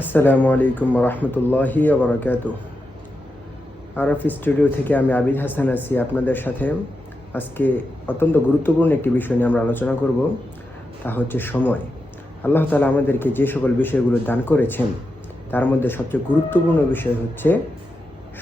আসসালামু আলাইকুম রহমতুল্লাহি আবরাকাত আরফ স্টুডিও থেকে আমি আবিদ হাসান আছি আপনাদের সাথে। আজকে অত্যন্ত গুরুত্বপূর্ণ একটি বিষয় নিয়ে আমরা আলোচনা করব, তা হচ্ছে সময়। আল্লাহ তালা আমাদেরকে যে সকল বিষয়গুলো দান করেছেন, তার মধ্যে সবচেয়ে গুরুত্বপূর্ণ বিষয় হচ্ছে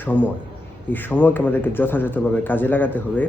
সময়। এই সময়কে আমাদেরকে যথাযথভাবে কাজে লাগাতে হবে।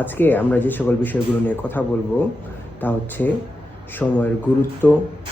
আজকে আমরা যে সকল বিষয়গুলো নিয়ে কথা বলব, তা হচ্ছে সময়ের গুরুত্ব,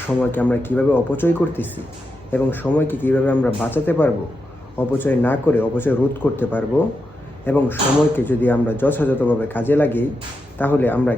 সময়কে আমরা কীভাবে অপচয় করতেছি এবং সময়কে কীভাবে আমরা বাঁচাতে পারব, অপচয় না করে অপচয় রোধ করতে পারব এবং সময়কে যদি আমরা যথাযথভাবে কাজে লাগাই তাহলে আমরা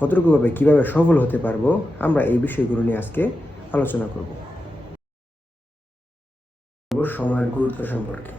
কতটুকুভাবে কীভাবে সফল হতে পারব, আমরা এই বিষয়গুলো নিয়ে আজকে আলোচনা করব। সময়ের গুরুত্ব সম্পর্কে।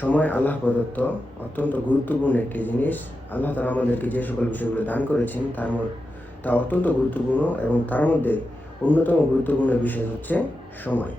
সময় আল্লাহ প্রদত্ত অত্যন্ত গুরুত্বপূর্ণ একটি জিনিস। আল্লাহ তালা আমাদেরকে যে সকল বিষয়গুলো দান করেছেন, তার মধ্যে তা অত্যন্ত গুরুত্বপূর্ণ এবং তার মধ্যে অন্যতম গুরুত্বপূর্ণ বিষয় হচ্ছে সময়।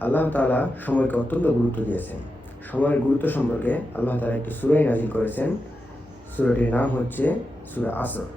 আল্লাহ তালা সময়কে অত্যন্ত গুরুত্ব দিয়েছেন। সময়ের গুরুত্ব সম্পর্কে আল্লাহ তালা একটি সুরাই নাজিল করেছেন। সুরাটির নাম হচ্ছে সুরা আসর।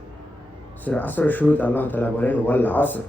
সুরা আসরের শুরুতে আল্লাহ তালা বলেন ওয়াল্লা আসর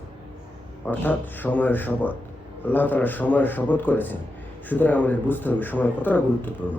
অর্থাৎ সময়ের শপথ। আল্লাহ তালা সময়ের শপথ করেছেন। সুতরাং আমাদের বুঝতে হবে সময় কতটা গুরুত্বপূর্ণ।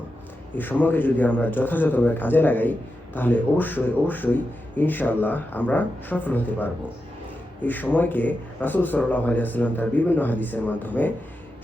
এই সময়কে যদি আমরা যথাযথভাবে কাজে লাগাই, তাহলে অবশ্যই অবশ্যই ইনশাআল্লাহ আমরা সফল হতে পারব। এই সময়কে রাসুল সাল্লাহ আলিয়াল্লাম তার বিভিন্ন হাদিসের মাধ্যমে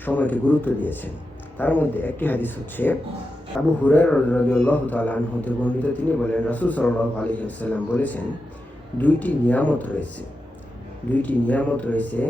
সময়কে গুরুত্ব দিয়েছেন। তার মধ্যে একটি হাদিস হচ্ছে, আবু তালাহ হতে বর্ণিত তিনি বলেন, রাসুল সাল্লাহ আলহিহাল্লাম বলেছেন, দুইটি নিয়ামত রয়েছে। দুইটি নিয়ামত রয়েছে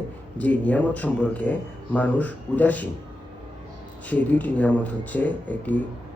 যে নিয়ামত সম্পর্কে মানুষ উদাসীন। সেই দুইটি নিয়ামত হচ্ছে একটি,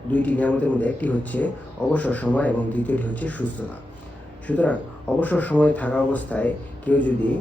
দুইটি নিয়ামতের মধ্যে একটি হচ্ছে অবসর সময় এবং দ্বিতীয়টি হচ্ছে সুস্থতা। সুতরাং অবসর সময় থাকা অবস্থায় কেউ যদি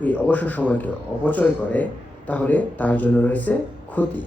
এই অবসর সময়কে অপচয় করে, তাহলে তার জন্য রয়েছে ক্ষতি।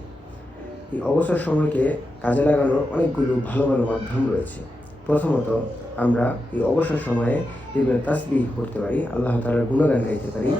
এই অবসর সময়কে কাজে লাগানোর অনেকগুলো ভালো ভালো মাধ্যম রয়েছে। প্রথমত, আমরা এই অবসর সময়ে বিভিন্ন তাসবিহ করতে পারি, আল্লাহ তালার গুণগান গাইতে পারি।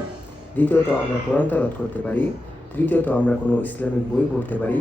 দ্বিতীয়ত, আমরা কোরআন তালাত করতে পারি। তৃতীয়ত আমরা কোনো ইসলামিক বই পড়তে পারি।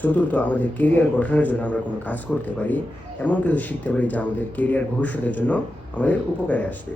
চতুর্থ, আমাদের কেরিয়ার গঠনের জন্য আমরা কোনো কাজ করতে পারি। এমন কিছু শিখতে পারি যা আমাদের কেরিয়ার ভবিষ্যতের জন্য আমাদের উপকারে আসবে।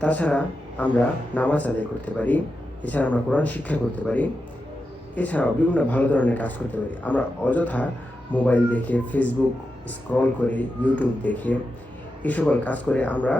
তাছাড়া আমরা নামাজ আদায় করতে পারি, এছাড়া আমরা কোরআন শিক্ষা করতে পারি, এছাড়াও বিভিন্ন ভালো ধরনের কাজ করতে পারি। আমরা অযথা মোবাইল দেখে ফেসবুক স্ক্রল করে ইউটিউব দেখে এই সকল কাজ করে আমরা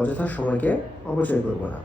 অযথা সময়কে অপচয় করব না।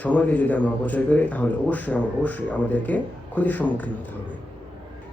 সময়কে যদি আমরা অপচয় করি, তাহলে অবশ্যই আমরা অবশ্যই আমাদেরকে ক্ষতির সম্মুখীন হতে হবে।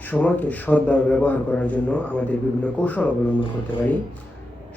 সময়কে সৎভাবে ব্যবহার করার জন্য আমাদের বিভিন্ন কৌশল অবলম্বন করতে পারি।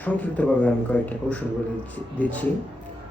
সংক্ষিপ্তভাবে আমি কয়েকটা কৌশল বলে দিচ্ছি।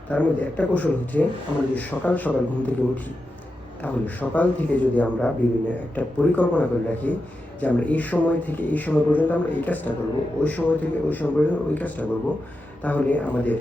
তার মধ্যে একটা কৌশল হচ্ছে, আমরা যদি সকাল সকাল ঘুম থেকে উঠি, তাহলে সকাল থেকে যদি আমরা বিভিন্ন একটা পরিকল্পনা করে রাখি যে আমরা এই সময় থেকে এই সময় পর্যন্ত আমরা এই কাজটা করব, ওই সময় থেকে ওই সময় পর্যন্ত ওই কাজটা করব, তাহলে আমাদের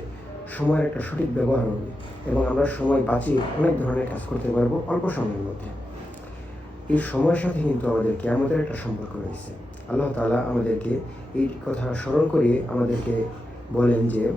সময়ের একটা সঠিক ব্যবহার হবে এবং আমরা সময় বাঁচিয়ে অনেক ধরনের কাজ করতে পারব অল্প সময়ের মধ্যে। এই সময়ের সাথে কিন্তু আমাদের একটা সম্পর্ক রয়েছে। আল্লাহ তালা আমাদেরকে এই কথা স্মরণ করিয়ে আমাদেরকে বলেন যে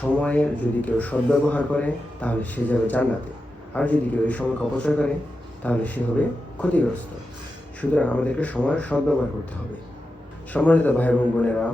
সময়ের যদি কেউ সদ্ব্যবহার করে, তাহলে সে যাবে জান্নাতে। আর যদি কেউ এই সময়কে অপচয় করে, তাহলে সে হবে ক্ষতিগ্রস্ত। সুতরাং আমাদেরকে সময়ের সদ্ব্যবহার করতে হবে। সম্মানিত ভাই এবং বোনেরা,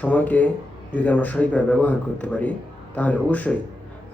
সময়কে যদি আমরা সঠিকভাবে ব্যবহার করতে পারি, তাহলে অবশ্যই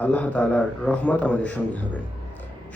আল্লাহ তালার রহমত আমাদের সঙ্গে হবে।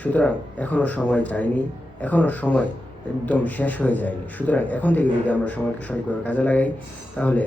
সুতরাং এখনও সময় যায়নি এখনও সময় একদম শেষ হয়ে যায়নি। সুতরাং এখন থেকে যদি আমরা সময়কে সঠিকভাবে কাজে লাগাই, তাহলে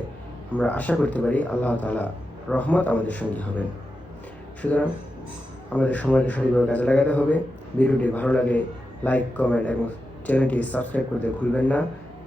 আমরা আশা করতে পারি আল্লাহ তাআলা রহমত আমাদের সঙ্গে হবেন। সুতরাং আমাদের সময়কে সঠিকভাবে কাজে লাগাতে হবে। ভিডিওটি ভালো লাগে লাইক, কমেন্ট এবং চ্যানেলটি সাবস্ক্রাইব করতে ভুলবেন না।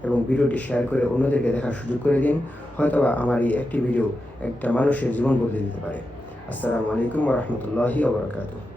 এবং ভিডিওটি শেয়ার করে অন্যদেরকে দেখার সুযোগ করে দিন। হয়তোবা আমার এই একটি ভিডিও একটা মানুষের জীবন বদলে দিতে পারে। আসসালামু আলাইকুম রহমতুল্লাহি ওবরাকাতুহ